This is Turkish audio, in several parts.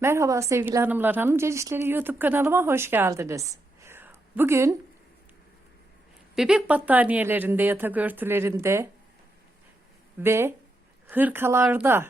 Merhaba sevgili hanımlar, hanımcer işleri YouTube kanalıma hoş geldiniz. Bugün bebek battaniyelerinde, yatak örtülerinde ve hırkalarda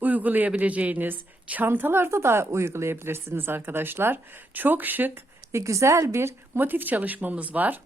uygulayabileceğiniz, çantalarda da uygulayabilirsiniz arkadaşlar. Çok şık ve güzel bir motif çalışmamız var.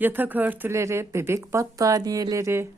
Yatak örtüleri, bebek battaniyeleri,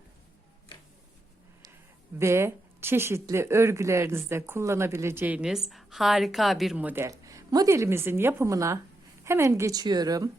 ve çeşitli örgülerinizde kullanabileceğiniz harika bir model. Modelimizin yapımına hemen geçiyorum.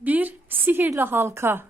Bir sihirli halka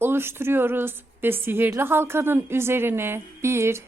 oluşturuyoruz ve sihirli halkanın üzerine 1,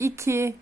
2,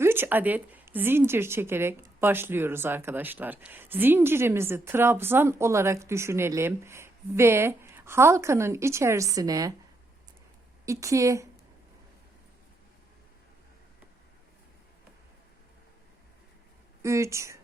3 adet zincir çekerek başlıyoruz arkadaşlar. Zincirimizi trabzan olarak düşünelim ve halkanın içerisine 2 3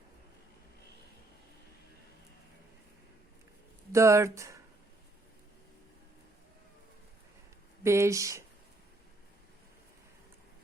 4 5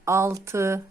6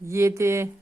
7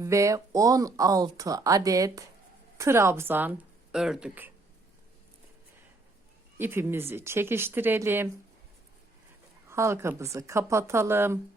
ve 16 adet trabzan ördük. İpimizi çekiştirelim. Halkamızı kapatalım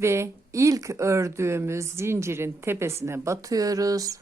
ve ilk ördüğümüz zincirin tepesine batıyoruz.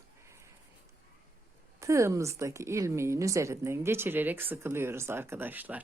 Tığımızdaki ilmeğin üzerinden geçirerek sıkılıyoruz arkadaşlar.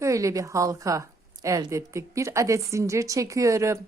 Böyle bir halka elde ettik. Bir adet zincir çekiyorum.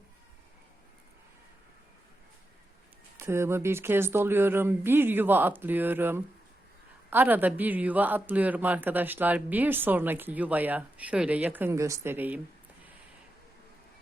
Tığımı bir kez doluyorum. Bir yuva atlıyorum. Arada bir yuva atlıyorum arkadaşlar. Bir sonraki yuvaya şöyle yakın göstereyim.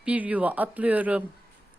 Bir yuva atlıyorum.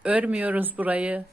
Örmüyoruz burayı.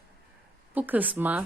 Bu kısma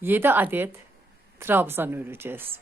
7 adet trabzan öreceğiz.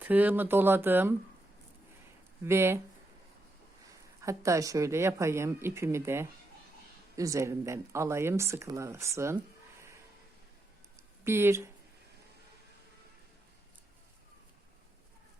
Tığımı doladım ve hatta şöyle yapayım ipimi de üzerinden alayım sıkılasın. 1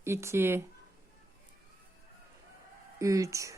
2 3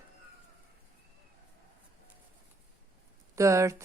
4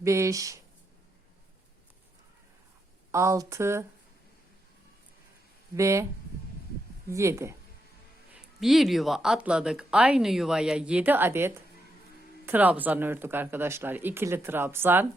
5 6 ve 7 bir yuva atladık aynı yuvaya 7 adet trabzan ördük arkadaşlar ikili trabzan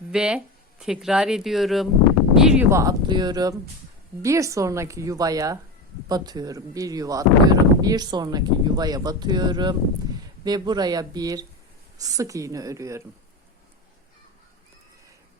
ve tekrar ediyorum. Bir yuva atlıyorum. Bir sonraki yuvaya batıyorum. Bir yuva atlıyorum. Bir sonraki yuvaya batıyorum ve buraya bir sık iğne örüyorum.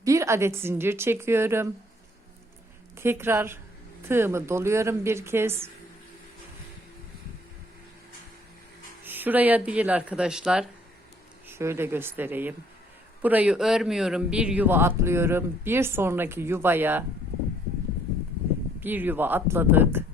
Bir adet zincir çekiyorum. Tekrar tığımı doluyorum bir kez. Şuraya değil arkadaşlar. Şöyle göstereyim. Burayı örmüyorum. Bir yuva atlıyorum. Bir sonraki yuvaya bir yuva atladık.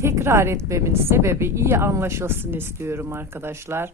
Tekrar etmemin sebebi iyi anlaşılsın istiyorum arkadaşlar.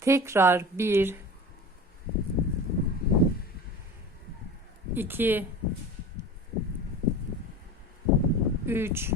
Tekrar bir iki üç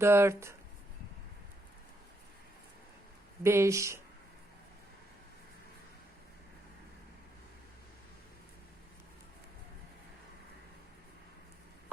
dört beş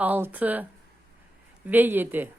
6 ve 7.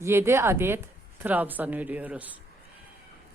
7 adet trabzan örüyoruz.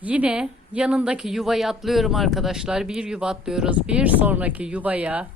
Yine yanındaki yuvayı atlıyorum arkadaşlar. Bir yuva atlıyoruz. Bir sonraki yuvaya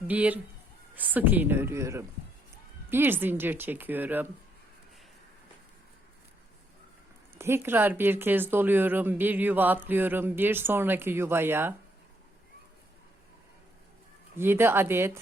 bir sık iğne örüyorum. Bir zincir çekiyorum. Tekrar bir kez doluyorum. Bir yuva atlıyorum. Bir sonraki yuvaya 7 adet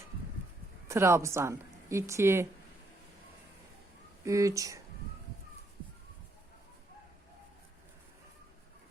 trabzan 2 3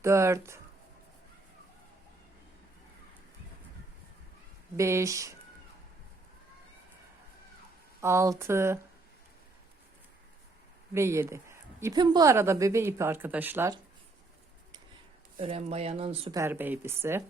4 5 6 ve 7. İpim bu arada bebe ipi arkadaşlar. Ören Bayan'ın süper baby'si.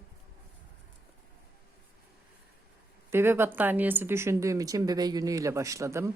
Bebe battaniyesi düşündüğüm için bebe yünüyle başladım.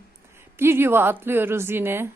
Bir yuva atlıyoruz yine.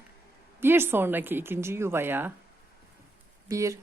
Bir sonraki ikinci yuvaya bir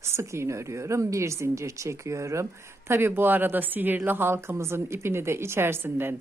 sık iğne örüyorum. Bir zincir çekiyorum. Tabi bu arada sihirli halkamızın ipini de içerisinden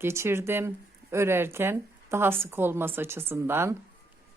geçirdim. Örerken daha sık olması açısından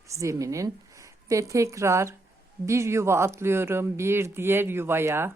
zeminin ve tekrar bir yuva atlıyorum. Bir diğer yuvaya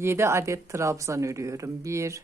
7 adet trabzan örüyorum. 1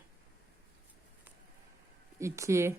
2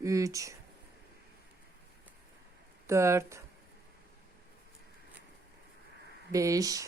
3 4 5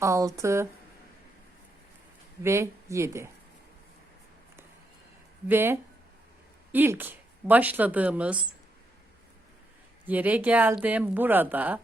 6 ve 7 ve ilk başladığımız yere geldim. Burada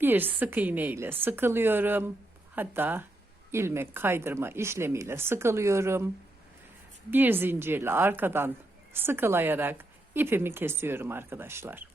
bir sık iğne ile sıkılıyorum. Hatta ilmek kaydırma işlemiyle sıkılıyorum. Bir zincirle arkadan sıkılayarak ipimi kesiyorum arkadaşlar.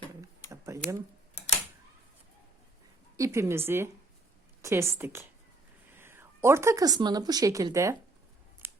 Şöyle yapayım. İpimizi kestik. Orta kısmını bu şekilde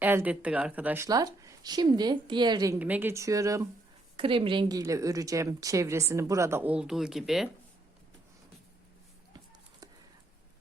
elde ettik arkadaşlar. Şimdi diğer rengime geçiyorum. Krem rengiyle öreceğim çevresini burada olduğu gibi.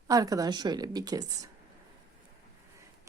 Arkadan şöyle bir kez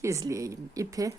gizleyeyim ipi.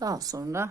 Daha sonra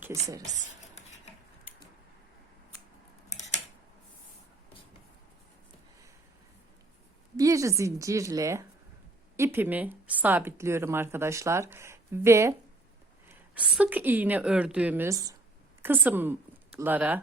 keseriz. Bir zincirle ipimi sabitliyorum arkadaşlar ve sık iğne ördüğümüz kısımlara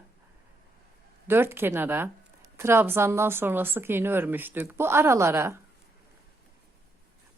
dört kenara trabzandan sonra sık iğne örmüştük. Bu aralara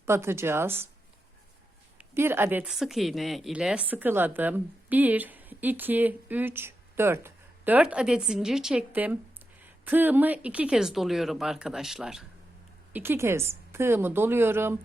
batacağız. Bir adet sık iğne ile sıkıladım. 1, 2, 3, 4. 4 adet zincir çektim. Tığımı iki kez doluyorum arkadaşlar. İki kez tığımı doluyorum.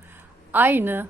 Aynı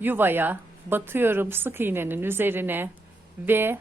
yuvaya batıyorum sık iğnenin üzerine ve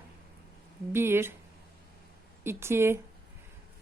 1, 2,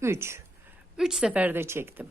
3. 3 seferde çektim.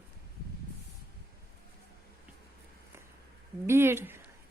1,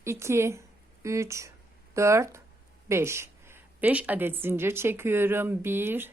2, 3, 4, 5. 5 adet zincir çekiyorum. 1,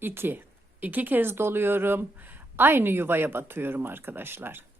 2. 2 kez doluyorum. Aynı yuvaya batıyorum arkadaşlar.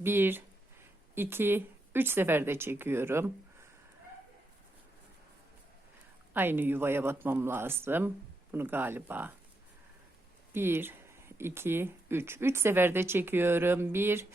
1, 2, 3 seferde çekiyorum. Aynı yuvaya batmam lazım. Bunu galiba 1, 2, 3. 3 seferde çekiyorum. 1,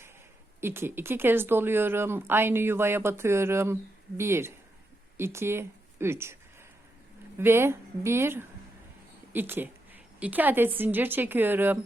2. 2 kez doluyorum. Aynı yuvaya batıyorum. 1, 2, 3. Ve 1, 2. 2 adet zincir çekiyorum.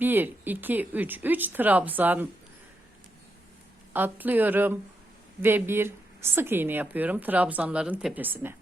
1, 2, 3. 3 trabzan atlıyorum. Ve bir sık iğne yapıyorum trabzanların tepesine.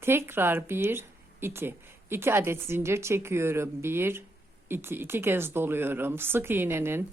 Tekrar 1, 2. 2 adet zincir çekiyorum. 1, 2. 2 kez doluyorum. Sık iğnenin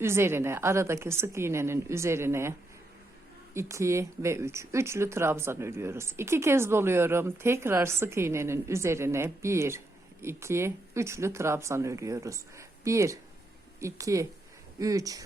üzerine, aradaki sık iğnenin üzerine 2 ve 3. Üçlü trabzan örüyoruz. 2 kez doluyorum. Tekrar sık iğnenin üzerine 1, 2, üçlü trabzan örüyoruz. 1, 2, 3,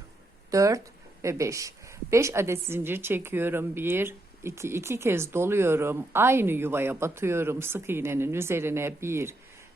4 ve 5. 5 adet zincir çekiyorum. 1, 2, 2 kez doluyorum. Aynı yuvaya batıyorum. Sık iğnenin üzerine 1,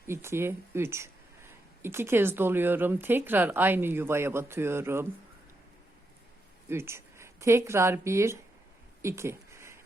2, 3. 2 kez doluyorum. Tekrar aynı yuvaya batıyorum. 3. Tekrar 1, 2.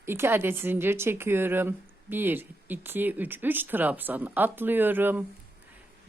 2 adet zincir çekiyorum. 1, 2, 3. 3 trabzan atlıyorum.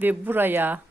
Ve buraya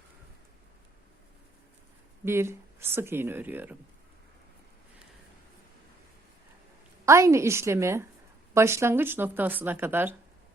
bir sık iğne örüyorum. Aynı işlemi başlangıç noktasına kadar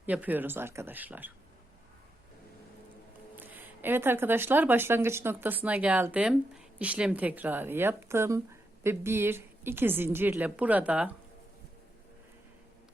yapıyoruz arkadaşlar. Evet arkadaşlar başlangıç noktasına geldim. İşlem tekrarı yaptım ve bir iki zincirle burada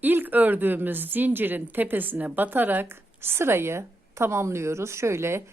ilk ördüğümüz zincirin tepesine batarak sırayı tamamlıyoruz. Şöyle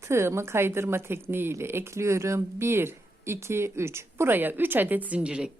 tığımı kaydırma tekniğiyle ekliyorum. 1 2 3. Buraya 3 adet zincir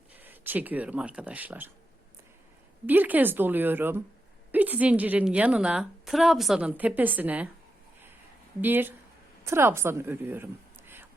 çekiyorum arkadaşlar. Bir kez doluyorum. 3 zincirin yanına trabzanın tepesine bir trabzan örüyorum.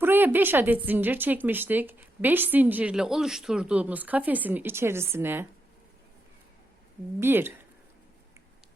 Buraya 5 adet zincir çekmiştik. 5 zincirle oluşturduğumuz kafesin içerisine bir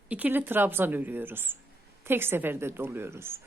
ikili trabzan örüyoruz. Tek seferde doluyoruz.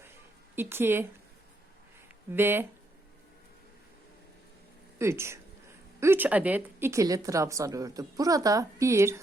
2 ve 3. 3 adet ikili trabzan ördük. Burada 1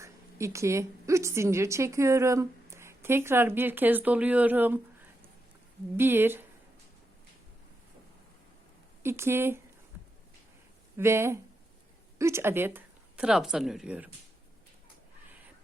2 3 zincir çekiyorum. Tekrar bir kez doluyorum. 1 2 ve 3 adet trabzan örüyorum.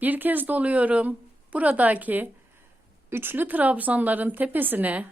Bir kez doluyorum. Buradaki üçlü trabzanların tepesine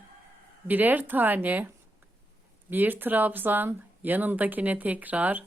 birer tane bir trabzan, yanındakine tekrar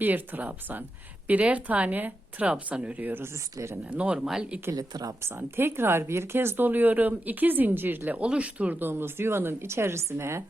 bir trabzan. Birer tane trabzan örüyoruz üstlerine. Normal ikili trabzan. Tekrar bir kez doluyorum. İki zincirle oluşturduğumuz yuvanın içerisine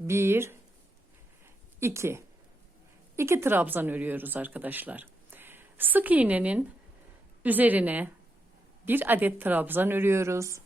bir, iki. İki trabzan örüyoruz arkadaşlar. Sık iğnenin üzerine bir adet trabzan örüyoruz.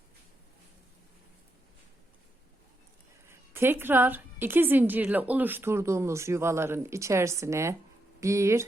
Tekrar iki zincirle oluşturduğumuz yuvaların içerisine bir,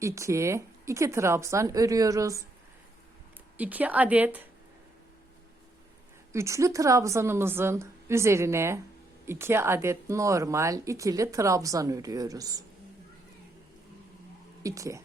iki, iki trabzan örüyoruz. İki adet üçlü trabzanımızın üzerine iki adet normal ikili trabzan örüyoruz. 2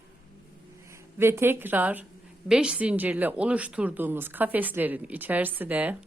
ve tekrar 5 zincirle oluşturduğumuz kafeslerin içerisine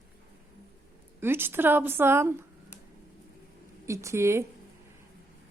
3 trabzan 2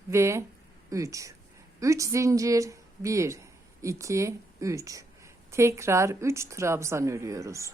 ve 3 3 zincir 1 2 3 tekrar 3 trabzan örüyoruz.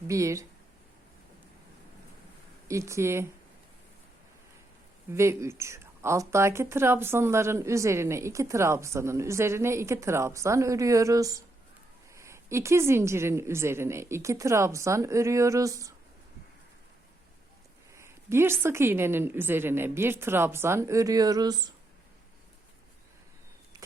1 2 ve 3 alttaki trabzanların üzerine 2 trabzanın üzerine 2 trabzan örüyoruz. 2 zincirin üzerine 2 trabzan örüyoruz. Bir sık iğnenin üzerine bir trabzan örüyoruz.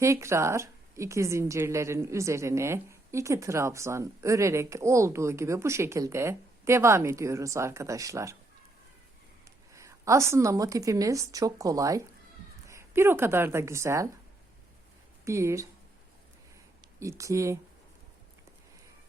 Tekrar iki zincirlerin üzerine iki trabzan örerek olduğu gibi bu şekilde devam ediyoruz arkadaşlar. Aslında motifimiz çok kolay. Bir o kadar da güzel. Bir, iki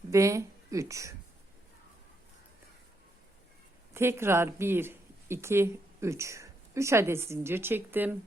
ve üç. Tekrar bir, 2 3 3 adet zincir çektim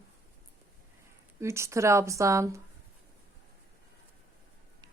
3 trabzan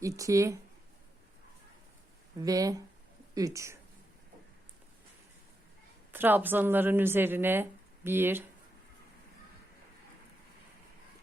2 ve 3 trabzanların üzerine 1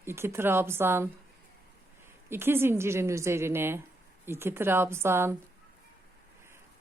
2 trabzan 2 zincirin üzerine 2 trabzan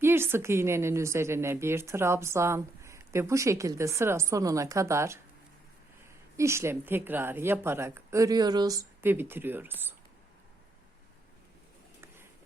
bir sık iğnenin üzerine bir trabzan ve bu şekilde sıra sonuna kadar işlem tekrarı yaparak örüyoruz ve bitiriyoruz.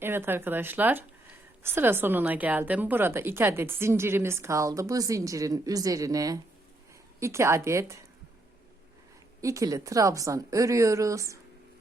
Evet arkadaşlar sıra sonuna geldim. Burada iki adet zincirimiz kaldı. Bu zincirin üzerine iki adet ikili trabzan örüyoruz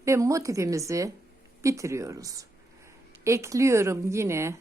ve motifimizi bitiriyoruz. Ekliyorum yine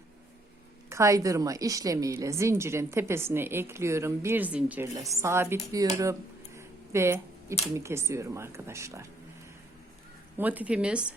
kaydırma işlemiyle zincirin tepesine ekliyorum. Bir zincirle sabitliyorum ve ipimi kesiyorum arkadaşlar. Motifimiz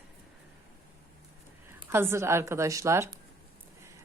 hazır arkadaşlar.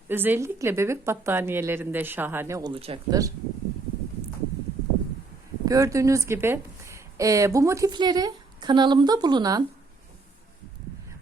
Özellikle bebek battaniyelerinde şahane olacaktır. Gördüğünüz gibi e, bu motifleri kanalımda bulunan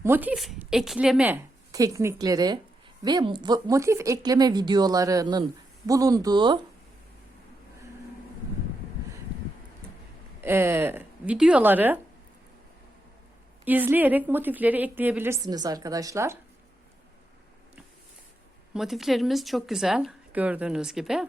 motif ekleme teknikleri ve motif ekleme videolarının bulunduğu e, videoları izleyerek motifleri ekleyebilirsiniz arkadaşlar. Motiflerimiz çok güzel gördüğünüz gibi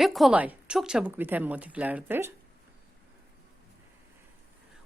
ve kolay. Çok çabuk biten motiflerdir.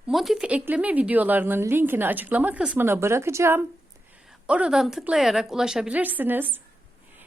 Motif ekleme videolarının linkini açıklama kısmına bırakacağım. Oradan tıklayarak ulaşabilirsiniz.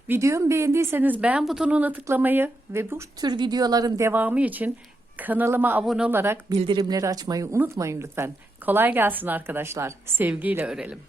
Videomu beğendiyseniz beğen butonuna tıklamayı ve bu tür videoların devamı için kanalıma abone olarak bildirimleri açmayı unutmayın lütfen. Kolay gelsin arkadaşlar. Sevgiyle örelim.